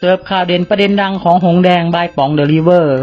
เสิร์ฟข่าวเด่นประเด็นดังของหงแดงบายป๋องเดลิเวอร์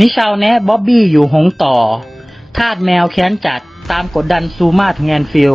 นิชาวแนะบ๊อบบี้อยู่หงต่อ ทาดแมวแค้นจัดตามกดดันซูมาถึงแอนฟิล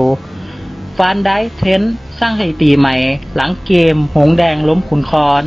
ฟานไดเทนสร้างสถิติใหม่ หลังเกมหงแดงล้มขุนคอน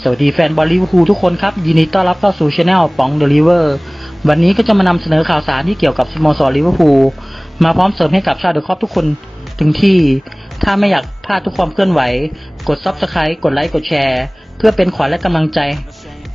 สวัสดีแฟนบอลลิเวอร์พูลทุกคนครับ ยินดีต้อนรับเข้าสู่ช anel ป๋องเดลิเวอร์วันนี้ก็จะมานำเสนอข่าวสารที่เกี่ยวกับสโมสรลิเวอร์พูลมาพร้อมเสริมให้กับชาวเดอะคอปทุกคน ถึงที่ ถ้าไม่อยากพลาดทุกความเคลื่อนไหว กด Subscribe กดไลค์กดแชร์ เพื่อเป็นขวัญและกำลังใจ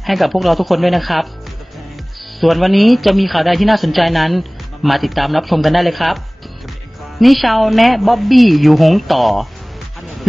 ให้กับพวกเราทุกคนด้วยนะครับ ส่วนวันนี้จะมีข่าวใดที่น่าสนใจนั้น มาติดตามรับชมกันได้เลยครับ นิชาวแนะบ๊อบบี้อยู่หงต่อ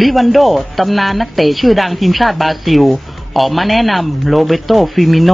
ลิวันโดตำนานนักเตะชื่อดังทีมชาติบราซิล ออกมาแนะนำโรเบโตฟิมิโน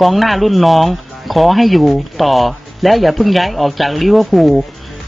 กองหน้ารุ่นน้อง ขอให้อยู่ต่อ และอย่าเพิ่งย้ายออกจากลิเวอร์พูล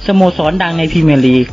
สโมสรดังในพรีเมียร์ลีก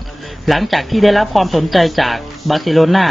หลังจากที่ได้รับความสนใจจากบาร์เซโลนา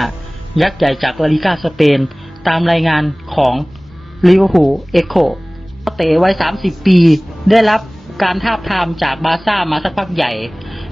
ยักษ์ใหญ่จากลาลิกาสเปน ตามรายงานของลิเวอร์พูลเอ็กโคเตะวัย 30 ปี ได้รับการทาบทามจากบาซ่ามาสักพักใหญ่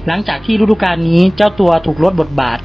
หลังจากที่ฤดูกาลนี้เจ้าตัวถูกลดบทบาท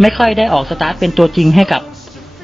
ไม่ค่อยได้ออกสตาร์ทเป็นตัวจริงให้กับ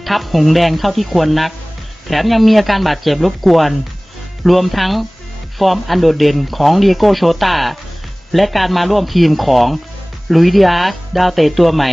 ทัพหงแดงเท่าที่ควรนัก แถมยังมีอาการบาดเจ็บรบกวน รวมทั้งฟอร์มอันโดดเด่นของเดียโกโชตาและการมาร่วมทีมของ ลุยดิอาสดาวเตะตัวใหม่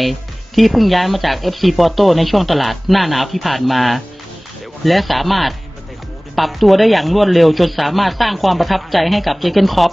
ที่เพิ่งย้ายมาจาก FC ปอร์โตในช่วงตลาดหน้าหนาวที่ผ่านมา และสามารถปรับตัวได้อย่างรวดเร็วจนสามารถสร้างความประทับใจให้กับเจเกนคอป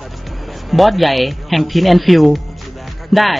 บอสใหญ่แห่งทีมแอนฟิลได้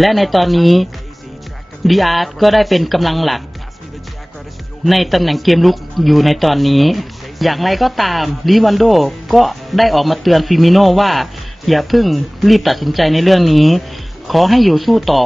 และในตอนนี้ดีอาร์ก็ได้เป็นกำลังหลัก ในตำแหน่งเกมลุกอยู่ในตอนนี้ อย่างไรก็ตามลิวันโดก็ได้ออกมาเตือนฟิมิโนว่า อย่าเพิ่งรีบตัดสินใจในเรื่องนี้ ขอให้อยู่สู้ต่อ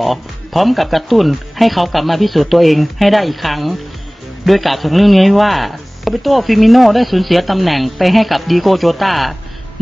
พร้อมกับกระตุ้นให้เขากลับมาพิสูจน์ตัวเองให้ได้อีกครั้ง โดยกล่าวถึงเรื่องนี้ว่าโรเบโตฟิมิโนได้สูญเสียตำแหน่งไปให้กับดีโกโจตา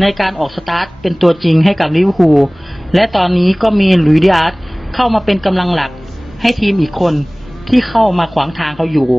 ในการออกสตาร์ทเป็นตัวจริงให้กับลิเวอร์พูลและตอนนี้ก็มีลุยดิอาร์ตเข้ามาเป็นกำลังหลักให้ทีมอีกคนที่เข้ามาขวางทางเขาอยู่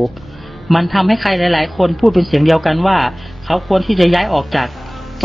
มันทำให้ใครหลาย ๆ คนพูดเป็นเสียงเดียวกันว่า เขาควรที่จะย้ายออกจาก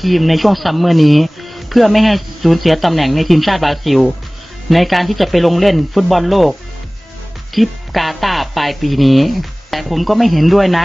ทีมในช่วงซัมเมอร์นี้ เพื่อไม่ให้สูญเสียตำแหน่งในทีมชาติบราซิล ในการที่จะไปลงเล่นฟุตบอลโลกที่กาตาปลายปีนี้ แต่ผมก็ไม่เห็นด้วยนะ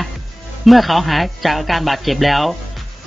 เมื่อเขาหายจากอาการบาดเจ็บแล้ว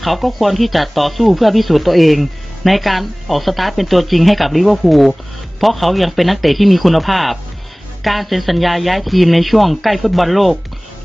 เขาก็ควรที่จะต่อสู้เพื่อพิสูจน์ตัวเอง ในการออกสตาร์ทเป็นตัวจริงให้กับลิเวอร์พูลเพราะเขายังเป็นนักเตะที่มีคุณภาพ การเซ็นสัญญาย้ายทีมในช่วงใกล้ฟุตบอลโลก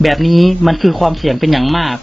แบบนี้มันคือความเสี่ยงเป็นอย่างมาก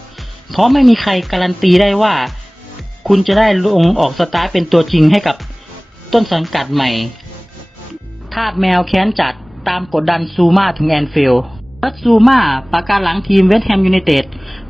เพราะไม่มีใครการันตีได้ว่า คุณจะได้ลงออกสตาร์ทเป็นตัวจริงให้กับต้นสังกัดใหม่ ทาสแมวแค้นจัดตามกดดันซูมาถึงแอนฟิลด์รัสซูมาประการหลังทีมเวสต์แฮมยูไนเต็ด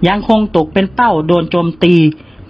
ยังคงตกเป็นเป้าโดนโจมตี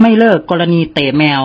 ไม่เลิกกรณีเตะแมว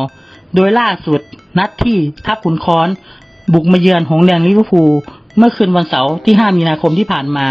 โดยล่าสุดนัดที่ทัพขุนค้อน บุกมาเยือนหงแดงลิเวอร์พูลเมื่อคืนวันเสาร์ที่ 5 มีนาคมที่ผ่านมา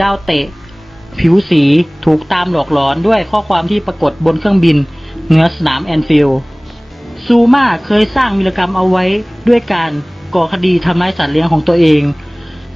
ดาวเตะ ผิวสีถูกตามหลอกหลอนด้วยข้อความที่ปรากฏบนเครื่องบินเหนือสนามแอนฟิลด์ซูมาเคยสร้างวีรกรรมเอาไว้ด้วยการ ก่อคดีทำร้ายสัตว์เลี้ยงของตัวเอง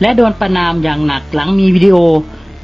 และโดนประนามอย่างหนักหลังมีวิดีโอ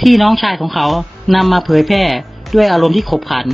ที่น้องชายของเขานำมาเผยแพร่ด้วยอารมณ์ที่ขบขัน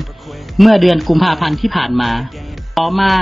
เมื่อเดือนกุมภาพันธ์ที่ผ่านมา ต่อมา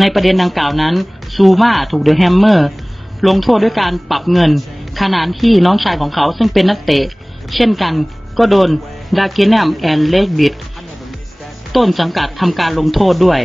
ในประเด็นดังกล่าวนั้น ซูมาถูกเดอะแฮมเมอร์ ลงโทษด้วยการปรับเงิน ขณะที่น้องชายของเขาซึ่งเป็นนักเตะ เช่นกันก็โดนดาเกนมแอนเลกบิดต้นสังกัดทำการลงโทษด้วย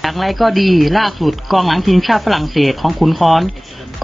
อย่างไรก็ดีล่าสุดกองหลังทีมชาติฝรั่งเศสของขุนค้อน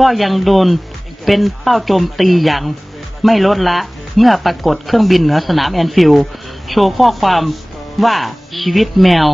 ก็ยังโดนเป็นเป้าโจมตีอย่างไม่ลดละเมื่อปรากฏเครื่องบินเหนือสนามแอนฟิลด์โชว์ข้อความว่าชีวิตแมว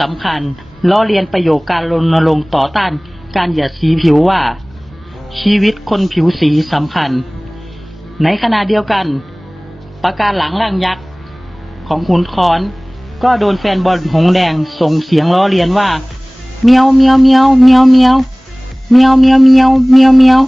สำคัญล้อเลียนประโยคการรณรงค์ต่อต้านการเหยียดสีผิวว่า ชีวิตคนผิวสีสำคัญ ในขณะเดียวกัน ประการหลังร่างยักษ์ของขุนค้อน ก็โดนแฟนบอลหงแดงส่งเสียงล้อเลียนว่าเมียวเมียวเมียวเมียวเมียวเมียวเมียวเมียวเมียวเมียว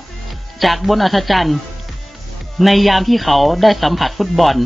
จากบนอัศจรรย์ ในยามที่เขาได้สัมผัสฟุตบอล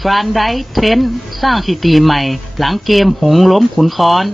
ฟรานไดเทรนสร้างสถิติใหม่ หลังเกมหงล้มขุนค้อน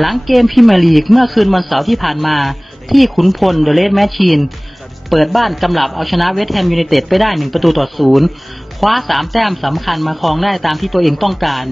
หลังเกมพรีเมียร์ลีกเมื่อคืนวันเสาร์ที่ผ่านมา ที่ขุนพลเดอะเลดแมชชีน เปิดบ้านกำลับเอาชนะเวสต์แฮมยูไนเต็ดไปได้หนึ่งประตูต่อศูนย์ ว้าสามแต้มสำคัญมาครองได้ตามที่ตัวเองต้องการ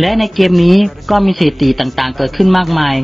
และในเกมนี้ก็มีสถิติต่างๆ เกิดขึ้นมากมาย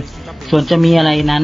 ส่วนจะมีอะไรนั้น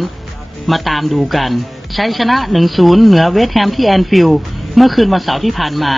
มาตามดูกัน ใช้ชนะ 1-0 เหนือเวสต์แฮมที่แอนฟิลด์เมื่อคืนวันเสาร์ที่ผ่านมา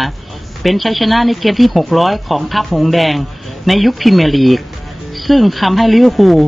เป็นชัยชนะในเกมที่ 600 ของทัพหงส์แดงในยุคพรีเมียร์ลีก ซึ่งทำให้ลิเวอร์พูล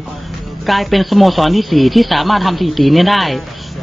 กลายเป็นสโมสรที่ 4 ที่สามารถทำสถิตินี้ได้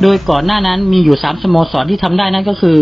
โดยก่อนหน้านั้นมีอยู่ 3 สโมสรที่ทำได้นั่นก็คือ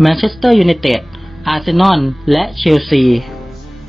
แมนเชสเตอร์ยูไนเต็ด อาร์เซนอลและเชลซี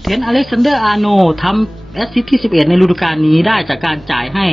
เทนอเล็กซานเดอร์อาร์โนทำแอสซิสต์ที่ 11 ในฤดูกาลนี้ได้จากการจ่ายให้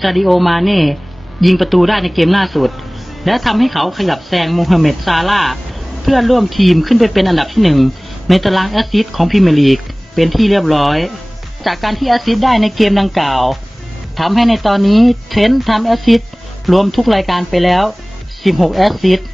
ซาดิโอมาเน่ยิงประตูได้ในเกมล่าสุด และทำให้เขาขยับแซงโมฮัมเหม็ดซาลาเพื่อนร่วมทีมขึ้นไปเป็นอันดับที่หนึ่งในตารางแอสซิสต์ของพรีเมียร์ลีกเป็นที่เรียบร้อย จากการที่แอสซิสต์ได้ในเกมดังกล่าวทำให้ในตอนนี้เทนทำแอสซิสต์รวมทุกรายการไปแล้ว 16 แอสซิสต์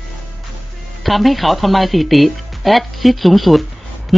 ทำให้เขาทำลายสถิติ แอดซิสสูงสุด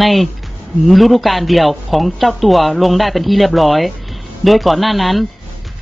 ในฤดูกาลเดียวของเจ้าตัวลงได้เป็นที่เรียบร้อย โดยก่อนหน้านั้น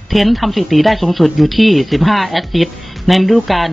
เทนทำสถิติได้สูงสุดอยู่ที่ 15 แอดซิสในฤดูกาล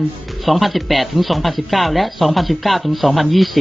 2018 ถึง 2019 และ 2019 ถึง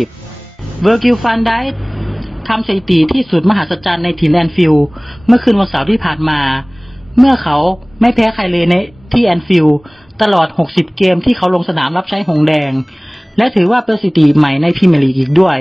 2020 เวอร์กิลฟันไดทำสถิติที่สุดมหัศจรรย์ในทีมแอนฟิลด์เมื่อคืนวันเสาร์ที่ผ่านมา เมื่อเขาไม่แพ้ใครเลยในที่แอนฟิลด์ตลอด 60 เกมที่เขาลงสนามรับใช้หงแดง และถือว่าเป็นสถิติใหม่ในพรีเมียร์ลีกอีกด้วย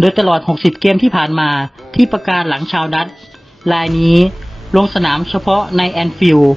โดยตลอด 60 เกมที่ผ่านมาที่ประกาศหลังชาวดัตช์รายนี้ลงสนามเฉพาะในแอนฟิลด์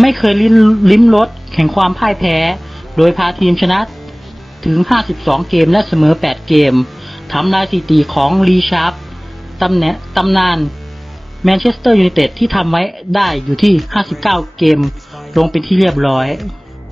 ไม่เคยลิ้มลิ้มรสแห่งความพ่ายแพ้ โดยพาทีมชนะถึง 52 เกมและเสมอ 8 เกมทำลายสถิติของรีชาร์ปตำแหน่งตำนานแมนเชสเตอร์ยูไนเต็ดที่ทำไว้ได้อยู่ที่ 59 เกม ลงเป็นที่เรียบร้อย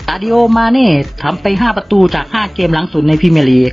ซาดิโอมาเน่ทำไป 5 ประตูจาก 5 เกมหลังสุดในพรีเมียร์ลีก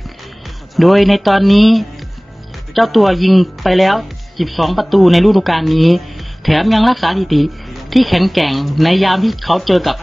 โดยในตอนนี้เจ้าตัวยิงไปแล้ว 12 ประตูในฤดูกาลนี้ แถมยังรักษาสถิติที่แข็งแกร่งในยามที่เขาเจอกับ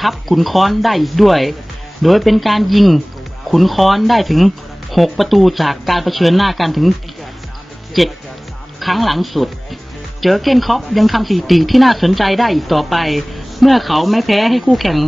ทัพขุนค้อนได้อีกด้วย โดยเป็นการยิงขุนค้อนได้ถึง 6 ประตูจากการเผชิญหน้ากันถึง 7 ครั้งหลังสุด เจอเกนคอปยังทำสถิติที่น่าสนใจได้อีกต่อไป เมื่อเขาไม่แพ้ให้คู่แข่ง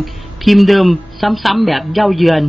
ทีมเดิมซ้ำๆแบบเย่าเยือน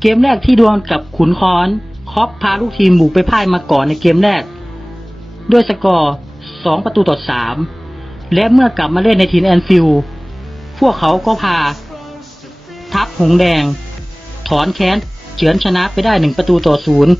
เกมแรกที่ดวลกับขุนค้อนคอปพาลูกทีมบุกไปพ่ายมาก่อนในเกมแรก ด้วยสกอร์ 2 ประตูต่อ 3 และเมื่อกลับมาเล่นในทีมแอนฟิลพวกเขาก็พา ทัพหงแดง ถอนแค้นเฉือนชนะไปได้หนึ่งประตูต่อศูนย์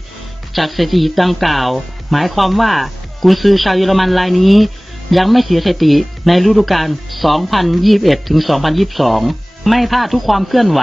จากสถิติดังกล่าว หมายความว่ากุนซือชาวเยอรมันรายนี้ ยังไม่เสียสติในฤดูกาล 2021 ถึง 2022 ไม่พลาดทุกความเคลื่อนไหว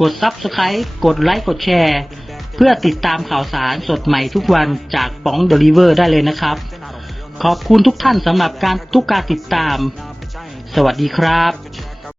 กด Subscribe กดไลค์ กดแชร์ เพื่อติดตามข่าวสารสดใหม่ทุกวันจากป๋องเดลิเวอร์ได้เลยนะครับ ขอบคุณทุกท่านสำหรับการทุกการติดตาม สวัสดีครับ